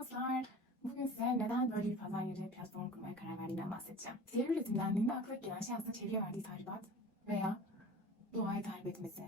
dostlar. Bugün size neden böyle bir pazar yeri platform kurmaya karar verdiğimden bahsedeceğim. Seri üretim dendiğinde akla gelen şey aslında çevreye verdiği tahribat veya doğayı tahrip etmesi.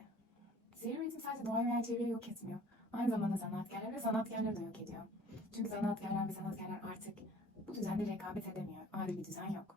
Seri üretim sadece doğayı veya çevreyi yok etmiyor. Aynı zamanda sanatkarlar ve sanatkarları da yok ediyor. Çünkü sanatkarlar ve sanatkarlar artık bu düzende rekabet edemiyor. Adil bir düzen yok.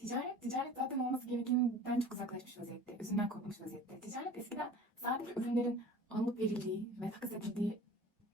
Ticaret, ticaret zaten olması gerekeninden çok uzaklaşmış vaziyette. Özünden kopmuş vaziyette. Ticaret eskiden sadece ürünlerin alınıp verildiği ve takas edildiği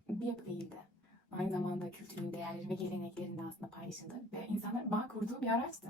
bir yapı değildi. Aynı zamanda kültürün değerleri ve geleneklerin de aslında paylaşıldı ve insanlar bağ kurduğu bir araçtı.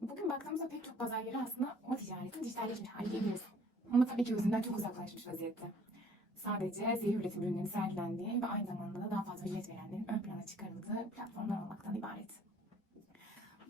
Bugün baktığımızda pek çok pazar yeri aslında o ticaretin dijitalleşmiş hali diyebiliriz. Ama tabii ki özünden çok uzaklaşmış vaziyette. Sadece seri üretim ürünlerinin sergilendiği ve aynı zamanda da daha fazla ücret verenlerin ön plana çıkarıldığı platformlar olmaktan ibaret.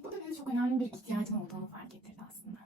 Bu da bize çok önemli bir ihtiyacın olduğunu fark ettirdi aslında.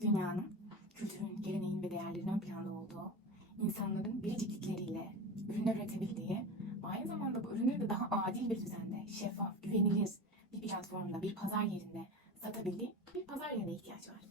Dünyanın, kültürün, geleneğin ve değerlerin ön planda olduğu, insanların biriciklikleriyle ürünler üretebildiği ve aynı zamanda bu ürünleri de daha adil bir düzende, şeffaf, güvenilir bir platformda, bir pazar yerinde satabildiği bir pazar yerine ihtiyaç var.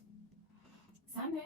Sen de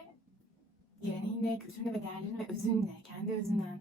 geleneğinle, kültürünle ve değerlerini ve özünle, kendi özünden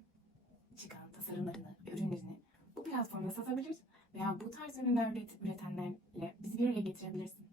çıkan tasarımlarını, ürünlerini bu platformda satabilir veya bu tarz ürünler üret- üretenlerle bizi bir araya getirebilirsin.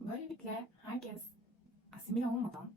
Böylelikle herkes asimile olmadan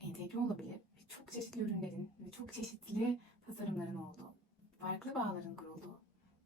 entegre olabilir ve çok çeşitli ürünlerin ve çok çeşitli tasarımların olduğu, farklı bağların kurulduğu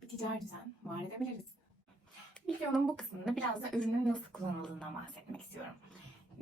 bir ticari düzen var edebiliriz. Videonun bu kısmında biraz da ürünün nasıl kullanıldığından bahsetmek istiyorum.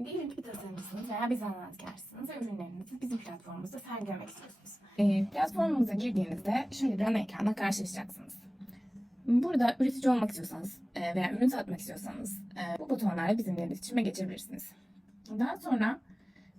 Diyelim ki bir tasarımcısınız veya bir zanaatkârsınız ve ürünlerinizi bizim platformumuzda sergilemek istiyorsunuz. Ee, platformumuza girdiğinizde şöyle bir ana ekranla karşılaşacaksınız. Burada üretici olmak istiyorsanız e, veya ürün satmak istiyorsanız e, bu butonlarla bizimle iletişime geçebilirsiniz. Daha sonra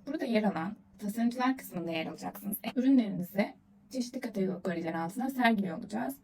burada yer alan tasarımcılar kısmında yer alacaksınız. E, Ürünlerinizi çeşitli kategoriler altında sergiliyor olacağız.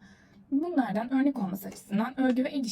Bunlardan örnek olması açısından örgü ve el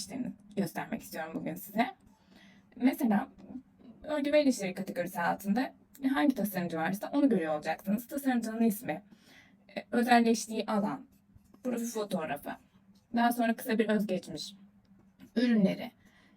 göstermek istiyorum bugün size. Mesela örgü ve el kategorisi altında hangi tasarımcı varsa onu görüyor olacaksınız. Tasarımcının ismi, e, özelleştiği alan, profil fotoğrafı, daha sonra kısa bir özgeçmiş, ürünleri.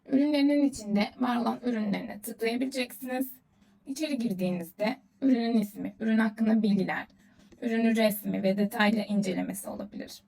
Ürünlerinin içinde var olan ürünlerine tıklayabileceksiniz. İçeri girdiğinizde ürünün ismi, ürün hakkında bilgiler, ürünün resmi ve detaylı incelemesi olabilir.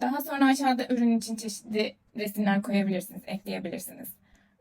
Daha sonra aşağıda ürün için çeşitli resimler koyabilirsiniz, ekleyebilirsiniz.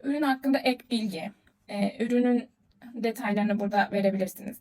Ürün hakkında ek bilgi, e, ürünün detaylarını burada verebilirsiniz.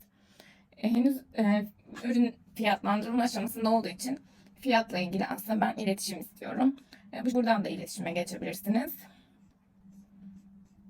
E, henüz e, ürün fiyatlandırma aşamasında olduğu için fiyatla ilgili aslında ben iletişim istiyorum. E, buradan da iletişime geçebilirsiniz.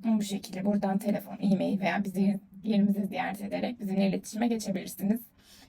Bu şekilde buradan telefon, e-mail veya bizi yerimizi ziyaret ederek bizimle iletişime geçebilirsiniz.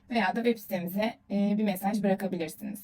Veya da web sitemize e, bir mesaj bırakabilirsiniz.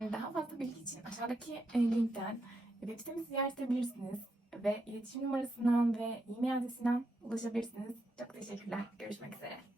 Daha fazla bilgi için aşağıdaki e, linkten web sitemizi ziyaret edebilirsiniz ve iletişim numarasından ve e-mail adresinden ulaşabilirsiniz. Çok teşekkürler. Görüşmek üzere.